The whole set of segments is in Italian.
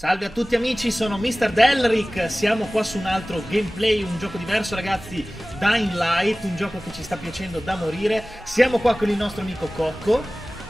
Salve a tutti amici, sono Mr. Delric, siamo qua su un altro gameplay, un gioco diverso ragazzi, Dying Light, un gioco che ci sta piacendo da morire. Siamo qua con il nostro amico Cocco.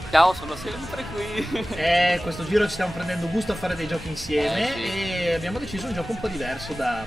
Ciao, sono sempre qui. Eh, questo giro ci stiamo prendendo gusto a fare dei giochi insieme Eh, sì. e abbiamo deciso un gioco un po' diverso da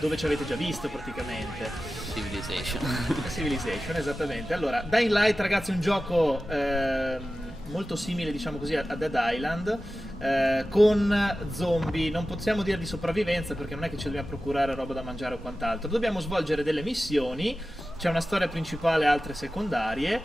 dove ci avete già visto praticamente. Civilization. Civilization, esattamente. Allora, Dying Light, ragazzi, è un gioco ehm, molto simile, diciamo così, a Dead Island, eh, con zombie. Non possiamo dire di sopravvivenza perché non è che ci dobbiamo procurare roba da mangiare o quant'altro. Dobbiamo svolgere delle missioni, c'è una storia principale e altre secondarie.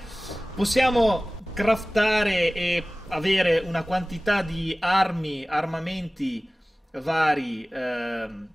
Possiamo craftare e avere una quantità di armi, armamenti vari. ehm,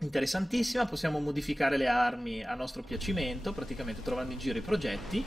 interessantissima, possiamo modificare le armi a nostro piacimento, praticamente trovando in giro i progetti.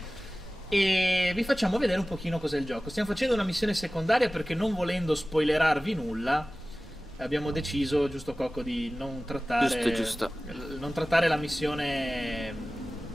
E vi facciamo vedere un pochino cos'è il gioco. Stiamo facendo una missione secondaria perché non volendo spoilerarvi nulla, abbiamo deciso, giusto Cocco, di non trattare, Giusto, giusto. non trattare la missione,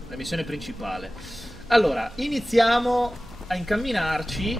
la missione principale. Allora, iniziamo a incamminarci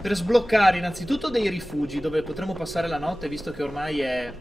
per sbloccare innanzitutto dei rifugi dove potremo passare la notte, visto che ormai è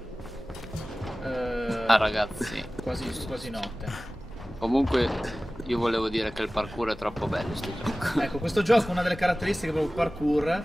eh, Ah ragazzi, quasi, quasi notte. Comunque io volevo dire che il parkour è troppo bello sto gioco. Ecco, questo gioco, una delle caratteristiche proprio parkour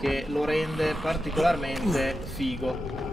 che lo rende particolarmente figo.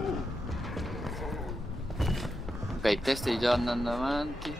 Ok, teste già andando avanti.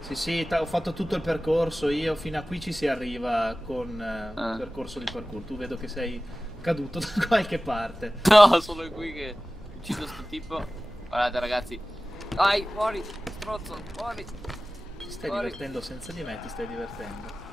Sì, sì, ho fatto tutto il percorso io, fino a qui ci si arriva con eh, Ah. il percorso di parkour. Tu vedo che sei caduto da qualche parte. No, sono qui che uccido sto tipo. Guardate ragazzi. Dai, fuori, strozzo, fuori. Ti stai divertendo senza di me, ti stai divertendo.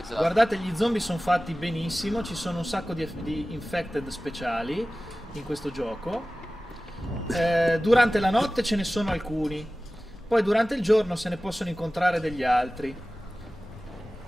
Esatto. Guardate, gli zombie sono fatti benissimo, ci sono un sacco di, di infected speciali in questo gioco. Eh, durante la notte ce ne sono alcuni, poi durante il giorno se ne possono incontrare degli altri.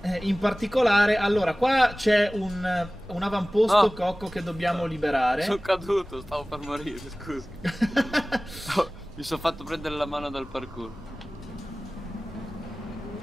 Eh, in particolare, allora, qua c'è un, un avamposto No. cocco che dobbiamo liberare. Sono caduto, stavo per morire, scusa. Mi sono fatto prendere la mano dal parkour.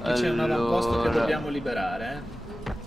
Qui c'è un avamposto che Allora. dobbiamo liberare. Eh.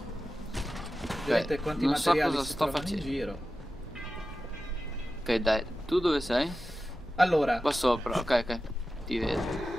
Vedete quanti non so materiali cosa si sto trovano in facendo. giro. Ok, dai, tu dove sei? Allora, Qua sopra, ok, ok. Ti vedo.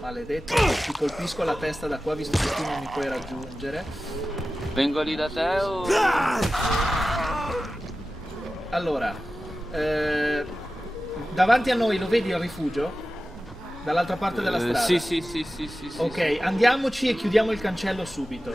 Maledetto, ti colpisco la testa da qua visto che tu non mi puoi raggiungere. Vengo lì da te o... Allora, eh, davanti a noi lo vedi il rifugio? Dall'altra parte della Eh, strada? Sì, sì, sì, sì, sì. Ok, andiamoci e chiudiamo il cancello subito.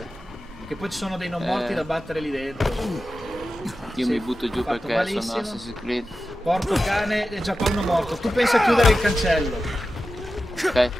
Che poi ci sono dei non morti Eh. da battere lì dentro. Io mi butto giù perché malissimo. sono Assassin's Creed. Porco cane, è già qua uno morto. Tu pensa a chiudere il cancello. Ok,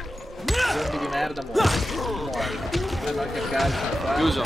Zombie di merda, muori. Muori. A chiuso.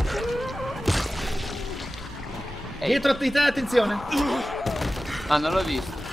Dietro di te, attenzione. Ah, non l'ho visto.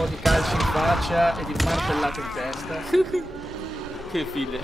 Un po' di calci in faccia e di martellate in testa. Che file.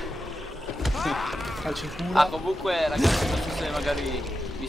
Calci in culo. Ah, comunque, ragazzi, non so se magari mi,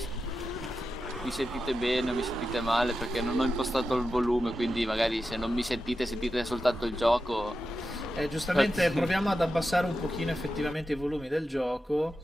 mi sentite bene o mi sentite male perché non ho impostato il volume, quindi magari se non mi sentite, sentite soltanto il gioco. Eh, giustamente proviamo ad abbassare un pochino effettivamente i volumi del gioco.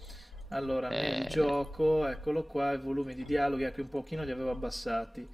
Allora, nel Eh. gioco, eccolo qua, i volumi di dialoghi, anche un pochino li avevo abbassati.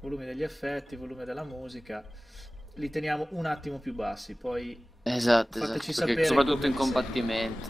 Volumi degli effetti, volume della musica. Li teniamo un attimo più bassi, poi... Esatto, Fateci esatto. sapere soprattutto in combattimento.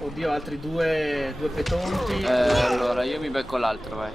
Oddio, altri due, due petonti. Eh, allora, io mi becco l'altro, vai.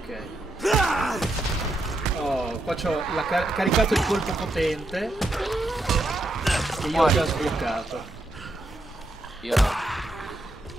Ok. Oh, qua c'ho car- caricato il colpo potente. Che io ho Muori. già sbloccato. Io no.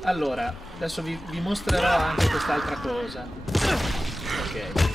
Allora, adesso vi, vi mostrerò anche quest'altra cosa. Ok.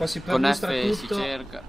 Qua si Con perlustra F si tutto. cerca.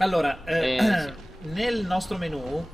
Allora, eh, Eh, nel nostro menu,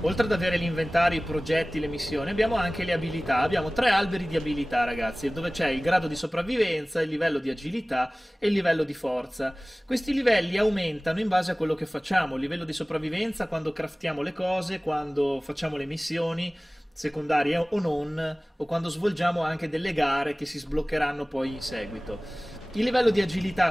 oltre ad avere l'inventario, i progetti, le missioni, abbiamo anche le abilità. Abbiamo tre alberi di abilità, ragazzi, dove c'è il grado di sopravvivenza, il livello di agilità e il livello di forza. Questi livelli aumentano in base a quello che facciamo. Il livello di sopravvivenza quando craftiamo le cose, quando facciamo le missioni secondarie o non, o quando svolgiamo anche delle gare che si sbloccheranno poi in seguito. Il livello di agilità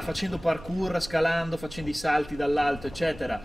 facendo parkour, scalando, facendo i salti dall'alto, eccetera,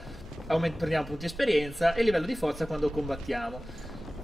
prendiamo punti esperienza e il livello di forza quando combattiamo.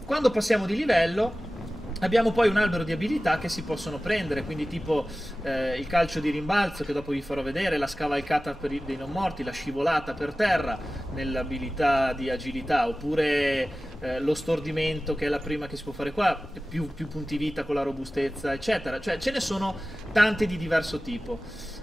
Quando passiamo di livello Abbiamo poi un albero di abilità che si possono prendere, quindi tipo eh, il calcio di rimbalzo che dopo vi farò vedere, la scavalcata per i, dei non morti, la scivolata per terra nell'abilità di agilità, oppure eh, lo stordimento che è la prima che si può fare qua, più, più punti vita con la robustezza, eccetera. Cioè ce ne sono tanti di diverso tipo.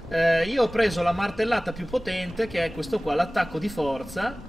Eh, io ho preso la martellata più potente che è questo qua, l'attacco di forza,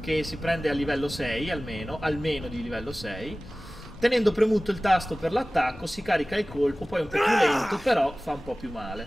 che si prende a livello 6 almeno, almeno di livello 6 Tenendo premuto il tasto per l'attacco si carica il colpo, poi è un po' più lento, però fa un po' più male.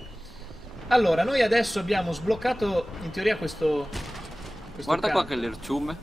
Allora, noi adesso abbiamo sbloccato in teoria questo... questo Guarda campo. qua che l'erciume.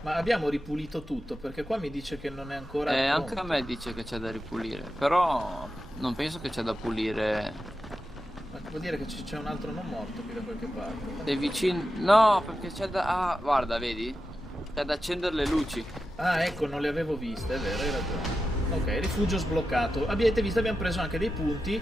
Ma abbiamo ripulito tutto, perché qua mi dice che non è ancora... Eh, pronto. anche a me dice che c'è da ripulire. Però non penso che c'è da pulire Ma vuol dire che c'è un altro non morto qui da qualche parte. dei vicini. No, perché c'è da. Ah, guarda, vedi? C'è da accendere le luci. Ah, ecco, non le avevo viste, è vero, hai ragione. Ok, rifugio sbloccato. Avete visto, abbiamo preso anche dei punti.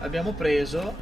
Abbiamo preso...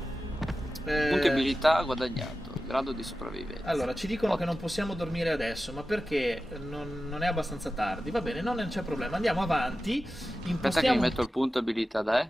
eh, Punti abilità guadagnato. Grado di sopravvivenza. Allora, ci dicono Oh. che non possiamo dormire adesso, ma perché non, non è abbastanza tardi? Va bene, non c'è problema. Andiamo avanti. Aspetta che Impostiamo... mi metto il punto abilità, dai.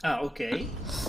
Ah, ok.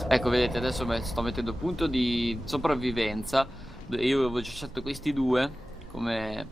Ecco, vedete, adesso sto mettendo punto di sopravvivenza. Io avevo già scelto questi due, come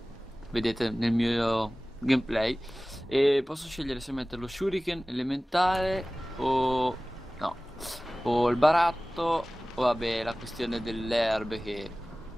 vedete nel mio gameplay. E posso scegliere se mettere lo shuriken elementare o... no, o il baratto o vabbè la questione delle erbe che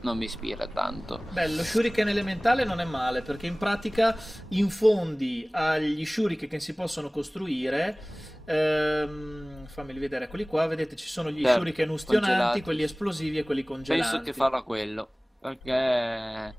non mi ispira tanto. Beh, lo shuriken elementale non è male, perché in pratica infondi agli shuriken che si possono costruire... ehm, fammeli vedere, eccoli qua. Vedete, ci sono gli Certo, shuriken ustionanti, congelati. quelli esplosivi e quelli congelanti. Penso che farò quello, perché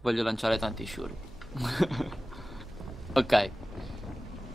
voglio lanciare tanti shuri. ok.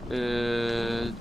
Eh,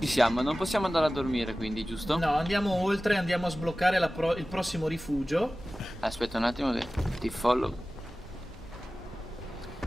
ci siamo, non possiamo andare a dormire quindi, giusto? No, andiamo oltre, andiamo a sbloccare pro- il prossimo rifugio. Aspetta un attimo che ti follow.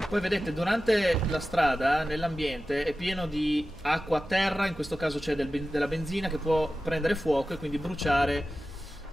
Poi vedete, durante la strada, nell'ambiente, è pieno di acqua a terra, in questo caso c'è del ben- della benzina che può prendere fuoco e quindi bruciare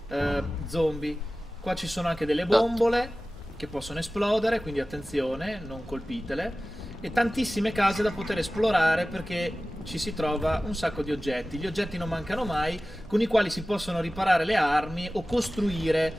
eh, zombie. Qua ci sono anche delle bombole che possono esplodere, quindi attenzione, non colpitele. E tantissime case da poter esplorare perché ci si trova un sacco di oggetti. Gli oggetti non mancano mai, con i quali si possono riparare le armi o costruire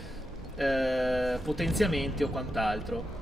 eh, potenziamenti o quant'altro.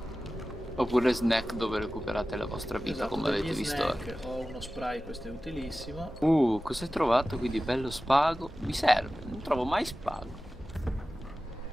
Oppure snack dove recuperate la vostra vita, Esatto, come avete visto. snack. Ho uno spray, questo è utilissimo. Uh, cosa hai trovato? Quindi bello spago. Mi serve, non trovo mai spago.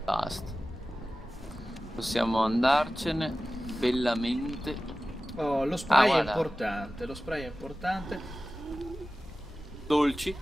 Basta. Possiamo andarcene bellamente. Oh, lo spray Ah, è importante, lo spray è importante. Dolci.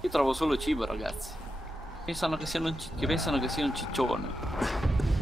Io trovo solo cibo, ragazzi. Pensano che siano che pensano che sia un ciccione.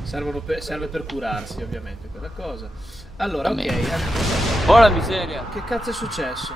Servono per- serve per curarsi, ovviamente, quella cosa. Allora, ok. Oh la miseria! Che cazzo è successo?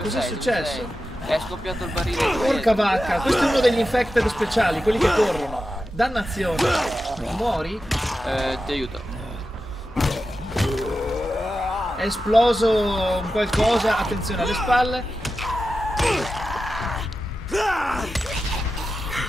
Cos'è successo? È scoppiato il barile. Porca vacca, questo è uno degli infected speciali, quelli che corrono. Dannazione. Muori? Eh, ti aiuto. È esploso un qualcosa, attenzione alle spalle.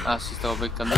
Ah, si stavo beccando.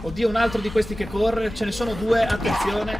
Oddio, un altro di questi che corre, ce ne sono due, attenzione.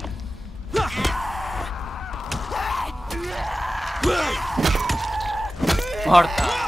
Morta!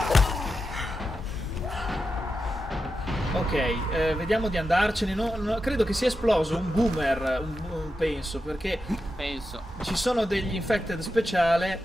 Ok, eh, vediamo di andarcene. No- no, credo che sia esploso un boomer, un- un- penso, perché Penso. ci sono degli infected speciale.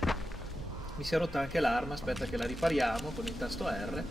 Mi si è rotta anche l'arma, aspetta che la ripariamo con il tasto R.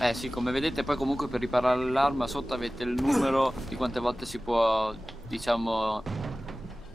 Eh sì, come vedete poi comunque per riparare l'arma sotto avete il numero di quante volte si può, diciamo,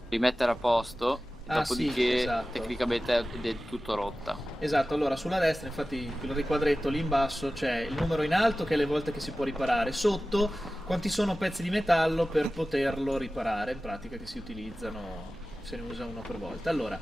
rimettere a posto. Ah, Dopodiché sì, esatto. tecnicamente è tutto rotta. Esatto, allora sulla destra, infatti, quel riquadretto lì in basso c'è il numero in alto che è le volte che si può riparare. Sotto quanti sono pezzi di metallo per poterlo riparare, in pratica che si utilizzano, se ne usa uno per volta. Allora,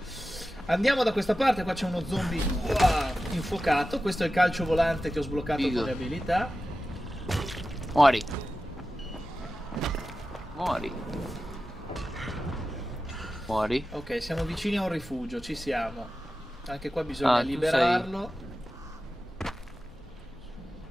andiamo da questa parte, qua c'è uno zombie ah, infuocato, questo è il calcio volante che ho sbloccato Figo. con le abilità. Muori. Muori. Muori. Ok, siamo vicini a un rifugio, ci siamo. Anche qua bisogna Ah, liberarlo.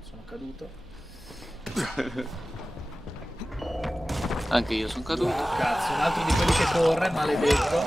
Sono caduto. Anche io sono caduto. Cazzo, un altro di quelli che corre, maledetto.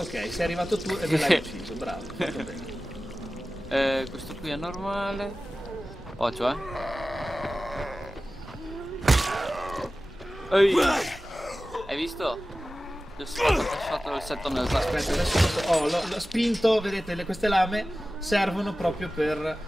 Ok, sei arrivato tu e me l'hai ucciso, bravo. Eh, questo qui è normale. Occhio, eh. Ehi. Hai visto? Ho lasciato il setto nel. Aspetta, adesso questo- oh, l'ho, spinto, vedete, le- queste lame servono proprio per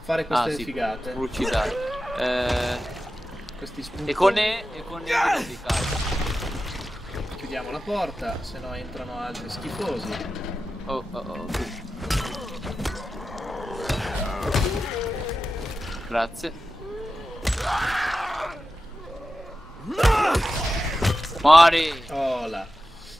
fare queste Ah, sì, figate. Trucidare. Eh, Questi spunti. e con E, e con E di. Chiudiamo la porta, se no entrano altri schifosi. Oh, oh, oh. Grazie. Muori! Oh là.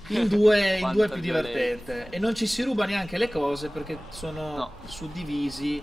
In due, in due è più violenza. divertente. E non ci si ruba neanche le cose perché sono No. suddivisi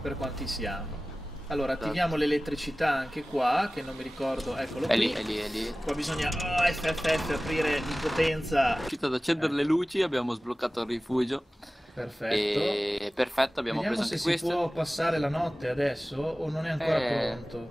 per quanti siamo. Allora, Esatto. attiviamo l'elettricità anche qua, che non mi ricordo, eccolo È qui. lì, è lì, è lì. Qua bisogna oh, FFF aprire in potenza. È uscito ad accendere le luci, abbiamo sbloccato il rifugio. Perfetto. E perfetto, abbiamo Vediamo preso se anche si questo. può passare la notte adesso o non è ancora Eh. pronto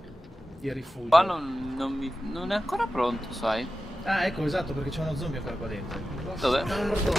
il rifugio. Qua non, non mi- non è ancora pronto, sai? Ah, ecco, esatto, perché c'è uno zombie ancora qua dentro. Dov'è? Bastardo.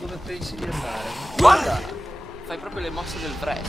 Dove pensi di andare? Guarda! Fai proprio le mosse del tre.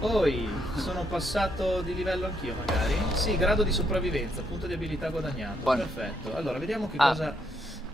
Oi, sono passato di livello anch'io magari? Sì, grado di sopravvivenza, punto di abilità guadagnato. Buono. Perfetto. Allora, vediamo che Ah. cosa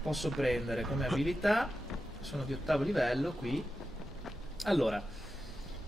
posso prendere come abilità. Sono di ottavo livello qui. Allora,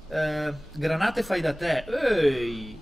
eh, granate fai da te. Ehi!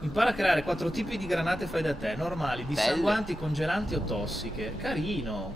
Impara a creare quattro tipi di granate fai da te, normali, dissanguanti, congelanti o tossiche. Carino.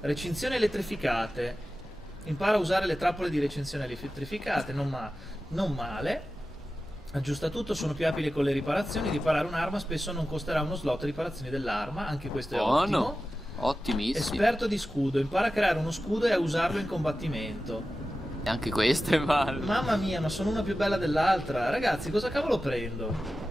Recinzioni elettrificate. Impara a usare le trappole di recinzione elettrificate, non, ma- non male. Aggiusta tutto, sono più abile con le riparazioni. Riparare un'arma spesso non costerà uno slot riparazioni dell'arma, anche questo è ottimo. Buono. Ottimissimo. Esperto di scudo, impara a creare uno scudo e a usarlo in combattimento. E anche questo è male. Mamma mia, ma sono una più bella dell'altra. Ragazzi, cosa cavolo prendo?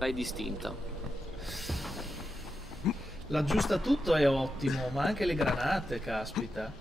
Fai distinto. L'aggiusta tutto è ottimo, ma anche le granate, caspita.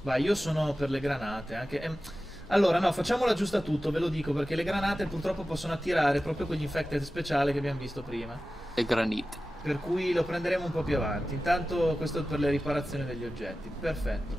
Vai, io sono per le granate. Anche... ehm, Allora, no, facciamo l'aggiusta tutto, ve lo dico, perché le granate purtroppo possono attirare proprio quegli infected speciali che abbiamo visto prima. E granite. Per cui lo prenderemo un po' più avanti. Intanto questo è per le riparazioni degli oggetti. Perfetto.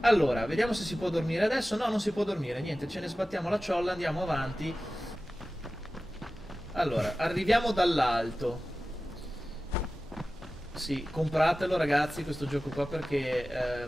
Allora, vediamo se si può dormire adesso. No, non si può dormire. Niente, ce ne sbattiamo la ciolla, andiamo avanti. Allora, arriviamo dall'alto. Sì, compratelo ragazzi questo gioco qua perché eh,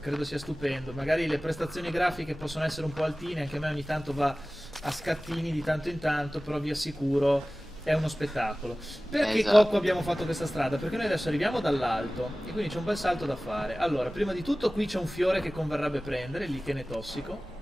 credo sia stupendo. Magari le prestazioni grafiche possono essere un po' altine, anche a me ogni tanto va a scattini di tanto in tanto, però vi assicuro è uno spettacolo. Perché Esatto. Cocco abbiamo fatto questa strada? Perché noi adesso arriviamo dall'alto e quindi c'è un bel salto da fare. Allora, prima di tutto qui c'è un fiore che converrebbe prendere, lichene tossico.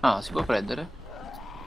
Ah, si può prendere?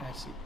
Eh sì.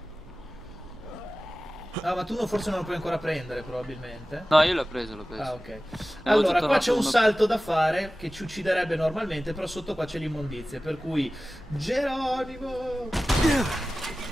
Ah, ma tu forse non lo puoi ancora prendere, probabilmente. No, io l'ho preso, l'ho preso. Ah, ok. Allora, qua c'è un salto da fare che ci ucciderebbe normalmente, però sotto qua c'è l'immondizia, per cui Geronimo!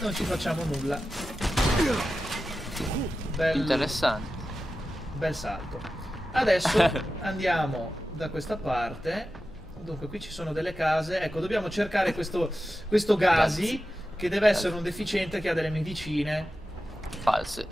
Non ci facciamo nulla. Bel, Interessante. bel salto. Adesso andiamo da questa parte. Dunque, qui ci sono delle case. Ecco, dobbiamo cercare questo, questo Gasi, che deve essere un deficiente che ha delle medicine. False.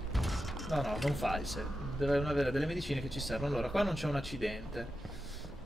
No, no, non false. Devono avere delle medicine che ci servono. Allora, qua non c'è un accidente.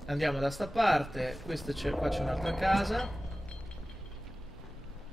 Andiamo da sta parte. Questa c'è, qua c'è un'altra casa.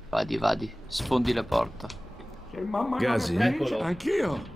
Vadi, vadi. Sfondi la porta. Se mamma Gasi? Eccolo. anch'io.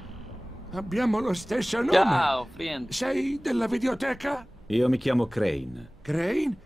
Abbiamo lo stesso nome. Ciao, friend. Sei della videoteca? Io mi chiamo Crane. Crane?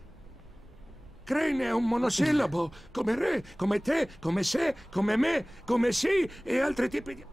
Crane è un monosillabo, come re, come te, come se, come me, come sì e altri tipi di...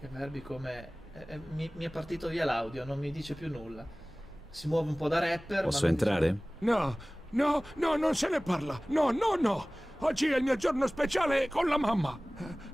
Che verbi come... eh, eh, mi, mi è partito via l'audio, non mi dice più nulla. Si muove un po' da rapper. ma Posso non dice- entrare? No, no, no, non se ne parla. No, no, no. Oggi è il mio giorno speciale con la mamma.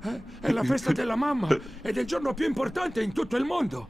Eh, eh, È la festa della mamma ed è il giorno più importante in tutto il mondo.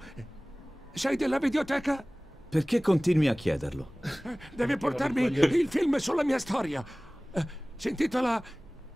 Sei della videoteca? Perché continui a chiederlo? Devi portarmi il film sulla mia storia. Eh, Si intitola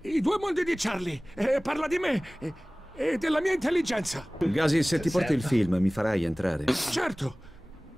I due mondi di Charlie e parla di me e, e della mia intelligenza. Gasi, se ti porto il Certo. film, mi farai entrare? Certo,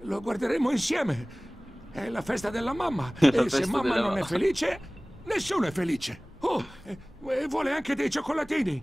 lo guarderemo insieme. È la festa della mamma e se mamma non è mamma. felice, nessuno è felice. Oh, e e vuole anche dei cioccolatini.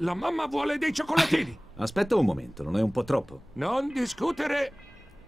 La mamma vuole dei cioccolatini. Aspetta un momento, non è un po' troppo? Non discutere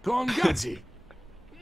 con Gazzi.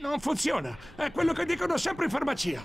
Non funziona. È quello che dicono sempre in farmacia.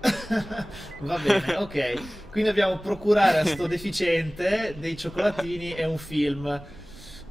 Va bene, ok. Quindi dobbiamo procurare a sto deficiente dei cioccolatini e un film.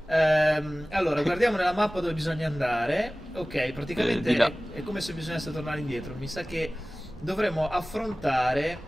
Ehm, allora, guardiamo nella mappa dove bisogna andare. Ok, praticamente Eh, è, è come se bisognasse tornare indietro. Mi sa che dovremmo affrontare...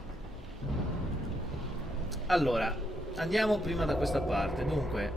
Allora, andiamo prima da questa parte. Dunque,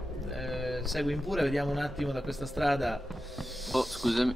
eh, seguimi pure, vediamo un attimo da questa strada. Oh, scusami,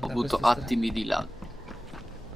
ho da avuto queste stra- attimi di là.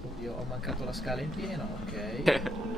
Oddio, ho mancato la scala in pieno, ok.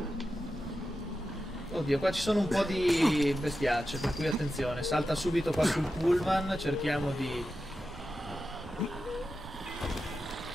Oddio, qua ci sono un po' di bestiacce, per cui attenzione, salta subito qua sul pullman, cerchiamo di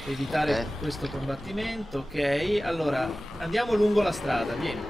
evitare Eh. questo combattimento, ok. Allora, andiamo lungo la strada, vieni.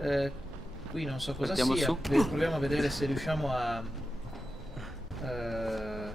Eh, qui non so cosa Partiamo sia, su. Proviamo a vedere se riusciamo a... eh,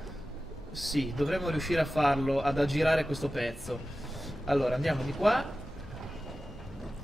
sì, dovremmo riuscire a farlo, ad aggirare questo pezzo. Allora, andiamo di qua,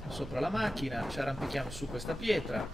sopra la macchina, ci arrampichiamo su questa pietra.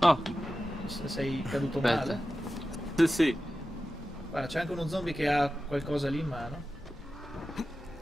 Oh, Se sei caduto aspetta. male. Sì, sì. Guarda, c'è anche uno zombie che ha qualcosa lì in mano.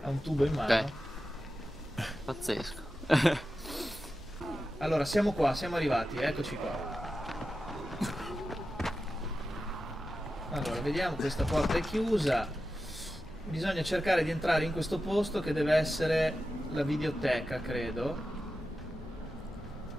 Ha un tubo in mano. Ok. Pazzesco. Allora, siamo qua, siamo arrivati, eccoci qua. Allora, vediamo, questa porta è chiusa. Bisogna cercare di entrare in questo posto che deve essere la videoteca, credo.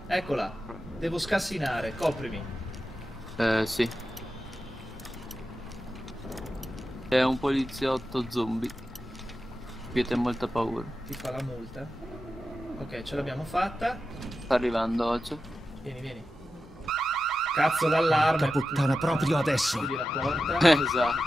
Eccola. Devo scassinare, coprimi. Eh, sì. È un poliziotto zombie. Avete molta paura. Ti fa la multa. Ok, ce l'abbiamo fatta. Sta arrivando Ocio. Vieni, vieni. Cazzo d'allarme. Porca puttana, proprio adesso. Chiudi la porta. esatto.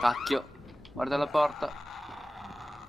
Cacchio. Guarda la porta.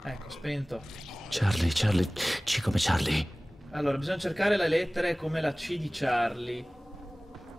Ecco, spento. Charlie, Charlie, C come Charlie. Allora, bisogna cercare le lettere come la C di Charlie.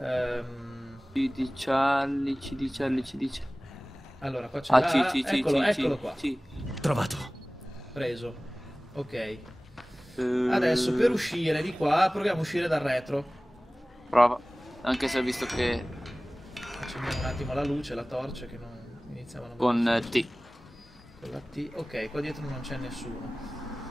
Ehm, C di Charlie, C di Charlie, C di Charlie. allora, qua c'è Ah, la C. C, C, Eccolo, C, eccolo qua. C. Trovato. Preso. Ok. Eh, Adesso per uscire di qua, proviamo a uscire dal retro. Prova. Anche se ho visto che Accendiamo un attimo la luce, la torcia che non iniziavano con eh, T. con la T. Ok, qua dietro non c'è nessuno.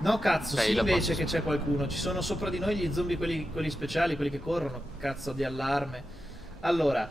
No, cazzo, Ok, sì, invece che c'è qualcuno. Ci sono sopra di noi gli zombie, quelli, quelli speciali, quelli che corrono. Cazzo di allarme. Allora,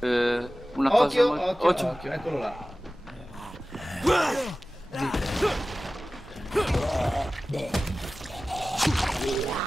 Eh, una occhio, cosa occhio, Ocio. occhio, eccolo là.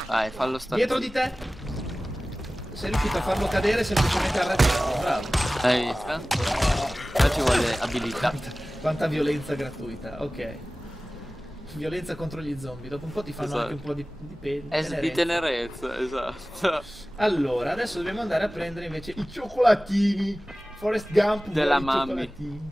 Dai, fallo stare. Dietro di te. Sei riuscito a farlo cadere semplicemente arrabbiato. Bravo. Hai visto? Qua ci vuole abilità. Quanta violenza gratuita. Ok. Violenza contro gli zombie. Dopo un po' ti fanno Esatto. anche un po' di, di, pe- È di tenerezza. esatto. Allora, adesso dobbiamo andare a prendere invece i cioccolatini. Forest Gump Della cioccolatini.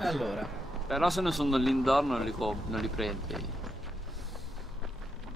Allora, Però se non sono l'indoor non non li prendi.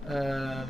ehm,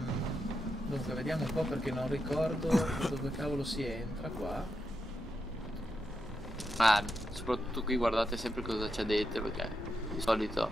dunque vediamo un po' perché non ricordo dove cavolo si entra qua. Ma soprattutto qui guardate sempre cosa c'è dentro perché di solito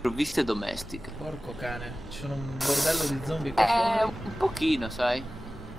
provviste domestiche. Porco cane, ci sono un bordello di zombie qua Eh, fuori. un pochino, sai.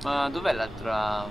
Ma dov'è l'altra?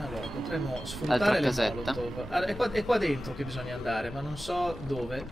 Allora, potremmo sfruttare le casetta. Ah, è, qua, è qua dentro che bisogna andare, ma non so dove.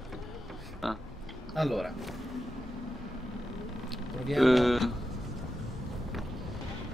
Ah. Allora. Proviamo, Eh,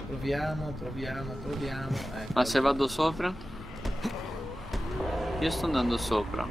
proviamo, proviamo, proviamo. Ecco. ma se vado sopra? Io sto andando sopra.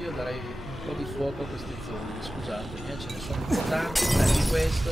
Io darei un po' di fuoco a questi zombie, scusatemi, eh, ce ne sono un po' tanti, prendi questo.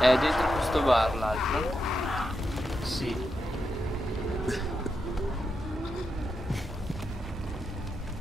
È dentro questo bar l'altro. sì.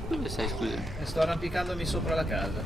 Dove sei, scusi? E sto arrampicandomi sopra la casa.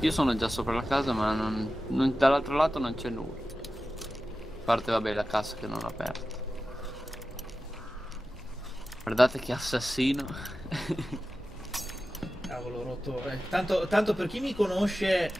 Io sono già sopra la casa ma non, non- dall'altro lato non c'è nulla. A parte vabbè la cassa che non ho aperto. Guardate che assassino. Cavolo, rotto. Eh, tanto, tanto per chi mi conosce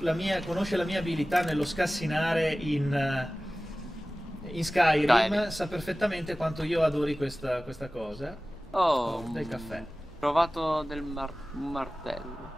la, mia, conosce la mia abilità nello scassinare in, eh, in Skyrim, Skyrim. sa perfettamente quanto io adori questa, questa cosa. Oh, del caffè. Trovato del mar- martello.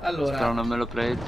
Allora, Spero non me lo prendi.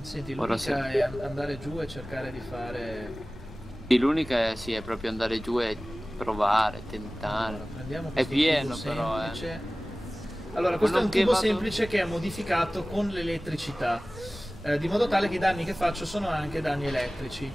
senti, l'unica sì. è an- andare giù e cercare di fare... Sì, l'unica è, sì, è proprio andare giù e provare, tentare. Allora, È pieno però, eh. Allora, questo è un tubo vado- semplice che è modificato con l'elettricità, eh, di modo tale che i danni che faccio sono anche danni elettrici.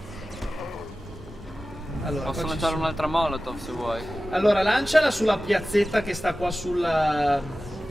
Allora, Posso lanciare un'altra molotov se vuoi. Allora, lanciala sulla piazzetta che sta qua sulla,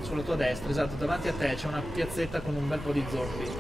sulla tua destra, esatto, davanti a te c'è una piazzetta con un bel po' di zombie.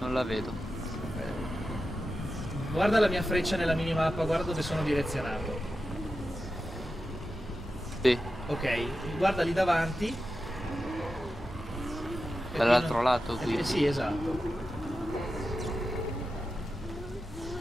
Non la vedo. Guarda la mia freccia nella minimappa, guarda dove sono direzionato. Sì, Ok, guarda lì davanti. Dall'altro lato è- quindi. sì, esatto.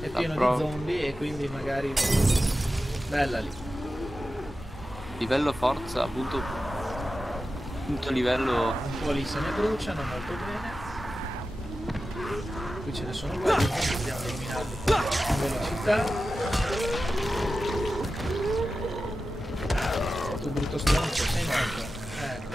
È La pieno di zombie e quindi magari... Bella lì. Livello forza, punto. Punto livello. Un po' lì se ne bruciano molto bene. Qui ce ne sono qua, vediamo di eliminarli con velocità. Tu brutto stronzo, sei morto. Ecco.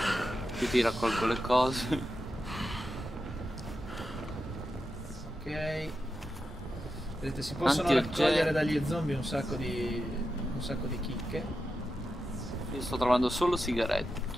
Io ti raccolgo le cose. Ok. Vedete, si possono raccogliere dagli zombie un sacco di. un sacco di chicche. Io sto trovando solo sigarette.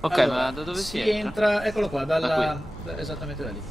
Ok, Allora, ma da dove si, si entra? Eccolo qua, dalla. Da esattamente da lì.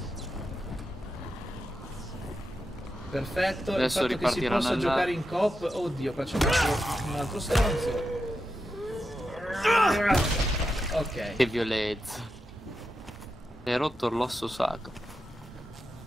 Perfetto, Adesso il fatto che si possa giocare in coop. Oddio, qua c'è un altro, stronzo. Ok, Che violenza. Hai rotto l'osso sacro.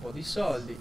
Po' di soldi.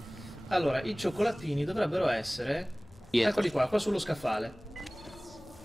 Allora, i cioccolatini dovrebbero essere. Dietro. Eccoli qua, qua sullo scaffale.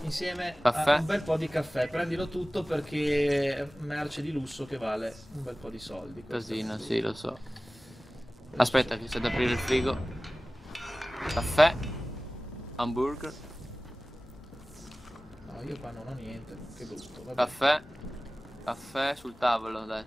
Insieme Caffè. a un bel po' di caffè. Prendilo tutto perché è merce di lusso che vale un bel po' di soldi. Casino, sì, lo so. Aspetta che c'è da aprire il frigo. Caffè. Hamburger. No, io qua non ho niente. Che brutto. Vabbè. Caffè. Caffè sul tavolo, dai.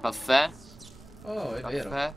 Caffè. Oh, è vero. Caffè.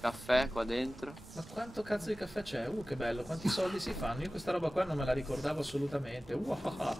Caffè qua dentro. Ma quanto cazzo di caffè c'è? Uh, che bello, quanti soldi si fanno? Io questa roba qua non me la ricordavo assolutamente. Wow.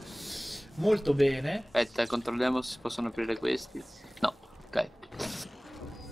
Molto bene. Aspetta, controlliamo se si possono aprire questi. No, ok.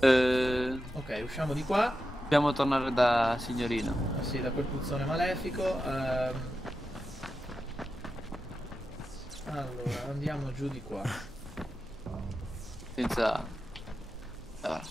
Eh, Ok, usciamo di qua. dobbiamo tornare da signorino. Ah, Sì, da quel puzzone malefico. Ehm. Allora, andiamo giù di qua. Senza... Ah.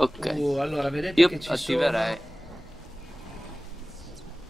Ok. Uh, allora, vedete Io che ci attiverei. sono...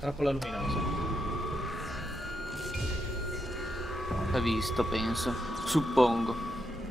Trappola luminosa. L'ha visto, penso. Suppongo.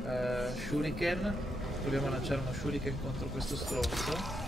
Eh, shuriken. Proviamo a lanciare uno shuriken contro questo stronzo.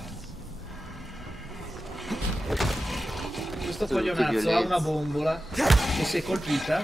Questo coglionazzo ha una bombola che se colpita.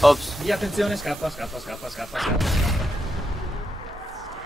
Ops. Via attenzione, scappa, scappa, scappa, scappa, scappa, scappa.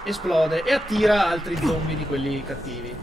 Esplode e attira altri zombie di quelli cattivi.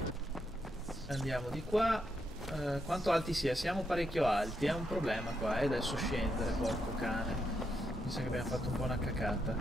Andiamo di qua. Eh, quanto alti si è? Siamo parecchio alti, è un problema qua, e adesso scendere, porco cane. Mi sa che abbiamo fatto un po' una cacata.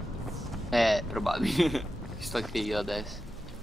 Eh, probabile. Sto anche io adesso.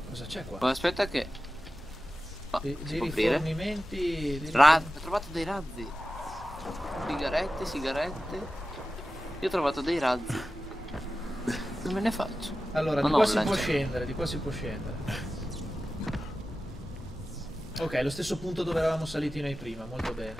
Cosa c'è qua? Ma aspetta che... Dei può aprire? rifornimenti. riforn- ho trovato dei razzi. Sigarette, sigarette. Io ho trovato dei razzi. Come me ne faccio? Allora, No, di qua si può lancia. scendere, di qua si può scendere. Ok, lo stesso punto dove eravamo saliti noi prima, molto bene.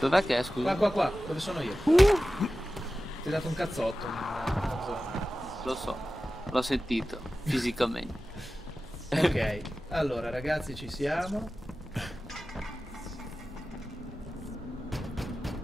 Dov'è che è, Qua, scusa? qua, qua, dove sono io? Ti ho dato un cazzotto nella, nella zona. Lo so, l'ho sentito, fisicamente. Ok, allora ragazzi ci siamo.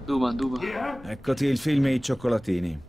Duma, Duma. Eccoti il film e i cioccolatini.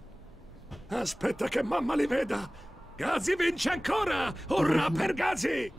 Aspetta che mamma li veda! Gazi vince ancora! Urrà per Gazi!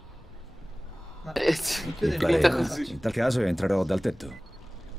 Ma Eh, play. così. In tal caso entrerò dal tetto.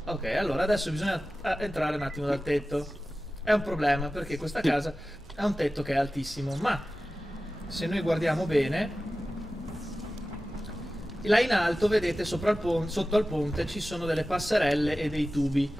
Ok, allora adesso bisogna ah, entrare un attimo dal tetto. È un problema perché questa casa ha un tetto che è altissimo, ma se noi guardiamo bene, là in alto vedete sopra il sotto al ponte ci sono delle passerelle e dei tubi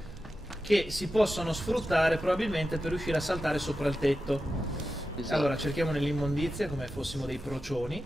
che si possono sfruttare probabilmente per riuscire a saltare sopra il tetto. Esatto. Allora cerchiamo nell'immondizia come fossimo dei procioni.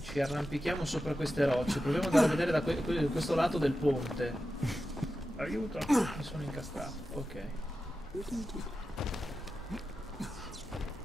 Ci arrampichiamo sopra queste rocce. Proviamo ad andare a vedere da que- questo lato del ponte. Aiuto, mi sono incastrato. Ok.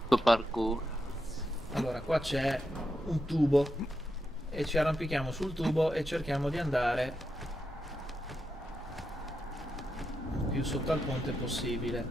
Questo parkour. Allora, qua c'è un tubo e ci arrampichiamo sul tubo e cerchiamo di andare più sotto al ponte possibile.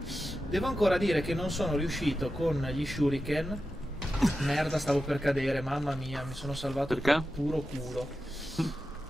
Devo ancora dire che non sono riuscito con gli shuriken. Merda, stavo per cadere, mamma mia, mi sono salvato Perché? per puro culo.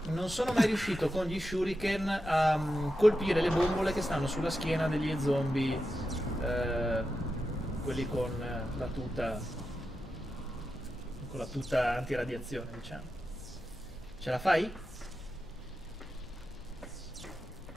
Non sono mai riuscito con gli shuriken a mm, colpire le bombole che stanno sulla schiena degli zombie, eh, quelli con eh, la tuta con la tuta antiradiazione, diciamo. Ce la fai?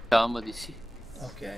Diciamo di sì. Ok.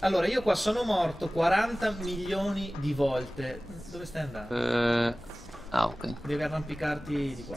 Allora, io qua sono morto 40 milioni di volte. Dove stai andando? Eh... Ah, ok. Devi arrampicarti di qua.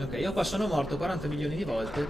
Ok, io qua sono morto 40 milioni di volte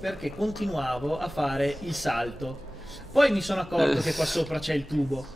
perché continuavo a fare il salto. Poi mi sono accorto Eh. che qua sopra c'è il tubo.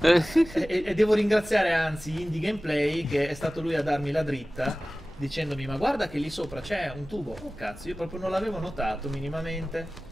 Eh, E, e devo ringraziare anzi Indie Gameplay che è stato lui a darmi la dritta dicendomi ma guarda che lì sopra c'è un tubo. Oh cazzo, io proprio non l'avevo notato minimamente.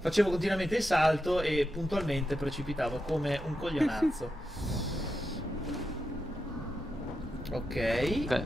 Facevo continuamente il salto e puntualmente precipitavo come un coglionazzo. Ok. ok.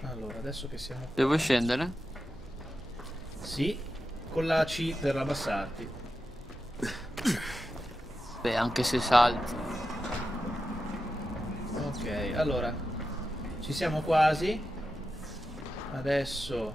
Allora, adesso che siamo... Devo scendere? Sì, con la C per abbassarti. Beh, anche se salti. Ok, allora ci siamo quasi. Adesso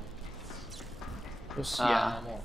possiamo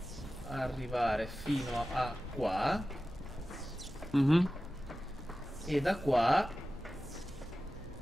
arrivare fino a qua Mhm. e da qua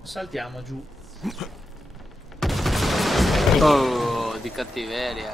saltiamo giù. Oh, di cattiveria.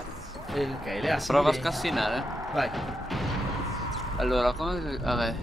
Ok, le assi Prova a scassinare. Vai. Allora, come... Vabbè.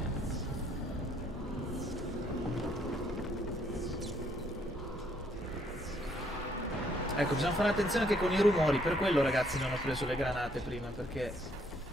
Ecco, bisogna fare attenzione anche con i rumori, per quello ragazzi non ho preso le granate prima, perché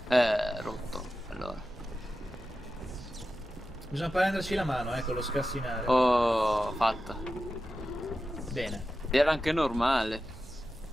Eh, rotto. Allora. bisogna prenderci la mano, ecco, lo scassinare. Oh, fatta. Bene. Era anche normale.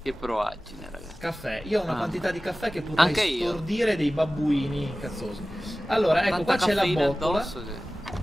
Che proaggine, ragazzi. Caffè, io ho una Ah. quantità di caffè che potrei Anche io. stordire dei babbuini cazzosi. Allora, ecco, Tanta qua c'è la botola. addosso che-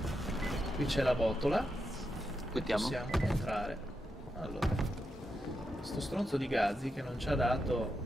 Qui c'è la botola. Aspettiamo. Possiamo entrare. Allora, sto stronzo di Gazzi che non ci ha dato.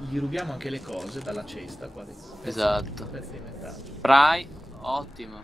Gli rubiamo anche le cose dalla cesta qua. pezzi- Esatto. Pezzi di metallo. Spray, ottimo.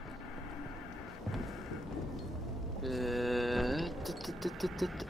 Eh,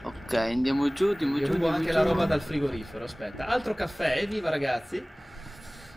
Ok, andiamo giù, andiamo Io giù. rubo anche giù. la roba dal frigorifero. Aspetta, altro caffè, evviva ragazzi.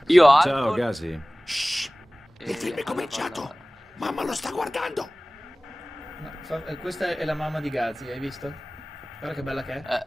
Io Ciao, alcol. Shh! e- Il film è cominciato! Mamma lo sta guardando! No, eh, questa è la mamma di Gazzi, hai visto? Guarda che bella che è. Eh.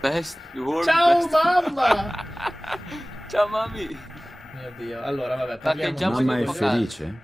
Best, world Ciao best. mamma! Ciao mami. Mio dio, allora vabbè, parliamo Mamma è felice?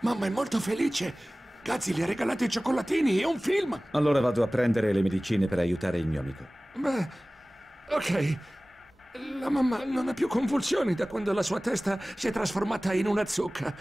Mamma è molto felice! Gazzi le ha regalato i cioccolatini e un film! Allora vado a prendere le medicine per aiutare il mio amico. Beh, ok. La mamma non ha più convulsioni da quando la sua testa si è trasformata in una zucca.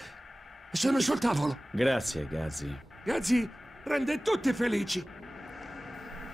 Sono sul tavolo. Grazie, Gazzi. Gazzi rende tutti felici.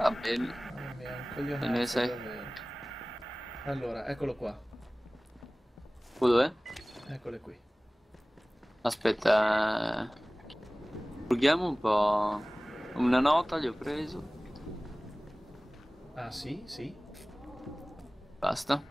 Va bene. Un Ne davvero. Allora, eccolo qua. Oh, dov'è? Eccole qui. Aspetta. eh. Frughiamo un po'. Una nota gli ho preso. Ah sì, sì. Basta.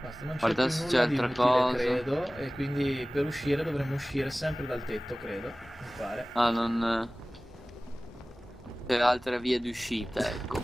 Basta, non c'è Guarda se c'è altra utile, cosa. credo. E quindi per uscire dovremmo uscire sempre dal tetto, credo. Mi pare. Ah, non. C'è altre vie di uscita, ecco.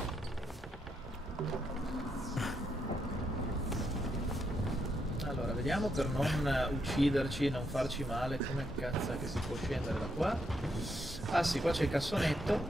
Allora, vediamo per non eh, ucciderci, non farci male. Come cazzo che si può scendere da qua? Ah sì, qua c'è il cassonetto.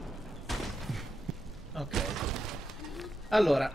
Ok. Allora.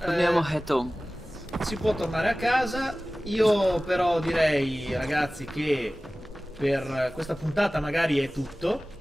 Andiamo eh, a Head si può tornare a casa. Io però direi, ragazzi, che per questa puntata magari è tutto.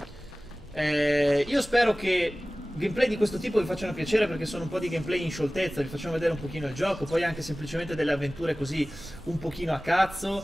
Eh, io spero che gameplay di questo tipo vi facciano piacere perché sono un po' di gameplay in scioltezza, vi facciamo vedere un pochino il gioco, poi anche semplicemente delle avventure così un pochino a cazzo.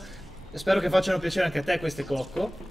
Spero che facciano piacere anche a te queste cocco.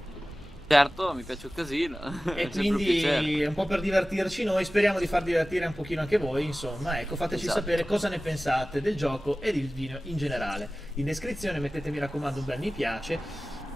Certo, mi piace un casino. E un quindi è un po' per divertirci noi, speriamo di far divertire un pochino anche voi, insomma, ecco, fateci Esatto. sapere cosa ne pensate del gioco e del video in generale. In descrizione mettete mi raccomando un bel mi piace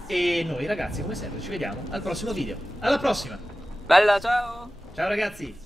e noi ragazzi come sempre ci vediamo al prossimo video. Alla prossima! Bella, ciao! Ciao ragazzi!